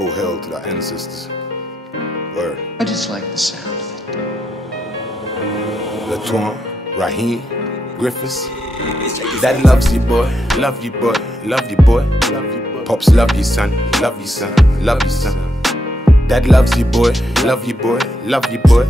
All hail to the ancestors. Word. I just like the sound of it. Latuan, Raheem, Griffiths. Dad loves you, boy. Love you, boy. Love you, boy. Pops love you, son. Love you, son. Love you, son. Dad loves you, boy. Love you, boy. Love you, boy.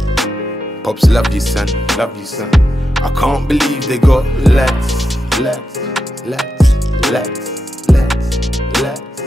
Pops love you, son. Love you, son. I can't believe they got lads, lads, lads, lads, lads, lads.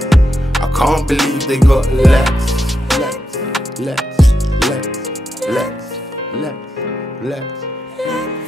I can't believe they got lads, lads, lads, lads, lads, lads, lads.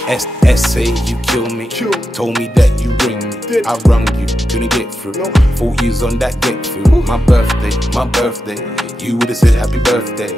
S S A, you kill me. Told me that you ring me. I rung you, couldn't get through. Four years on that get through. My birthday, my birthday. You would've said happy birthday.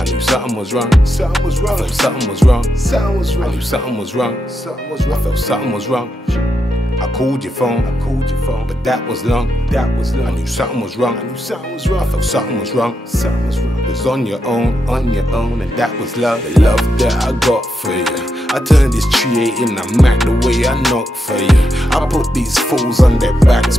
I knew something was wrong. Something was I wrong. felt something was wrong. Something was I knew something was wrong. Something was I felt something was wrong. I called your phone. I called your phone, but that was long. That was long. I knew something was wrong. I knew something was I wrong. felt something was wrong. Something was wrong. It was on your own, on your own, and that was love. The love that I got for you. I turned this tree in a Mac the way I knock for you. I put these fools on their backs,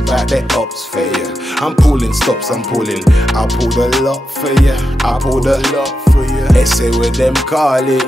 back ups for you. I'm pulling stops, I'm pulling. I pulled a lot for you. I pulled a lot for you. They say with them call it,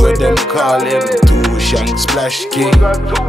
with them call it. Two shank splash king,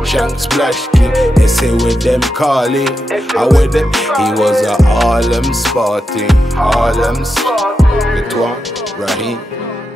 shank splash king. They say with them call it, I with them. He was a Harlem Spartan, Harlem Spartan. Antoine, Raheem,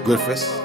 Griffiths.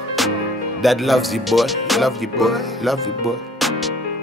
Dad loves you, boy. Love you, boy. Love you, boy.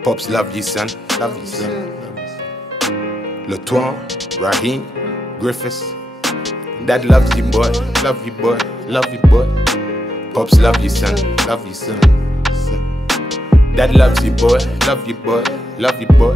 Pops love you, son. Love you, son. Son. Raheem, Griffiths. Dad loves you, boy. Love you, boy. Love you, boy. Pops love you, son. Love you, son. Dad loves you, boy. Love you, boy. Love you, boy.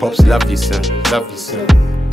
Pops love you, son. Love you, son.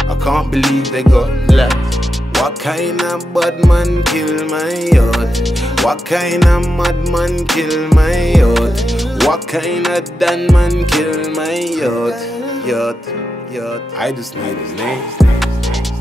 I can't believe they got left. What kind of bad man kill my yacht? What kind of madman kill my yacht? What kind of dan man kill my yacht? Yacht. I just need his name.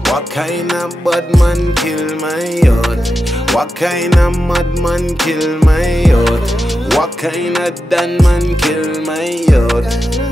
What kind of bad man kill my yacht? What kind of madman kill my yacht? What kind of dan man kill my yacht?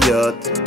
Yacht.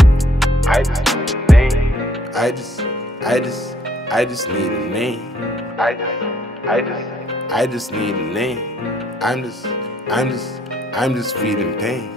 I just need a name. I just, I just, I just need a name. I just, I just, I just need a name. I'm just, I'm just, I'm just feeling pain.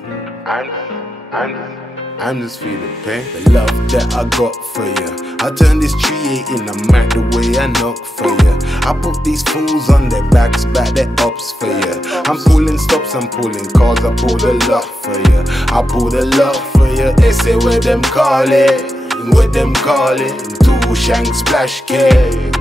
I'm just, I'm just. I'm just feeling pain. The love that I got for you. I turn this tree in a Mac the way I knock for you. I put these fools on their backs, back their ups for you. I'm pulling stops, I'm pulling cars, I pull the lot for you. I pull the lot for you. They say where them call it, where them call it. Two shank splash king,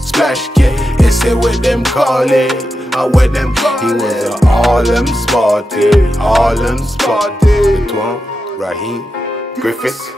splash king. They say where them call it. Uh, I wear them, he was a all Harlem Spartan, Harlem Spartan. Antoine, Raheem, Griffiths.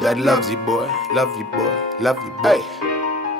Dad loves you, boy. Love you, boy. Love you, boy.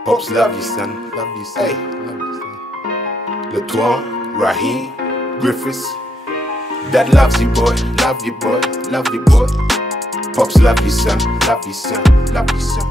Pops love you, son. Love you, son. Love you, son. Latuan, Raheem, Griffiths. Dad loves you, boy. Love you, boy. Love you, boy. Pops love you, son. Love you, son. Love you, son.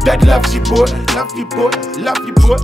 Dad loves you, boy. Love you, boy. Love you, boy.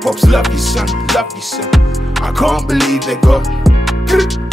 Pops love you, son. Love you, son. I can't believe they got.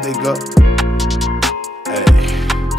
Believe they got. Hey.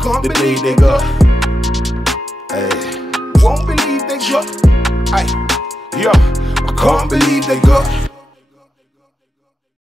Can't The believe they got. Hey. Won't believe they got. Ay, yo, I can't believe they got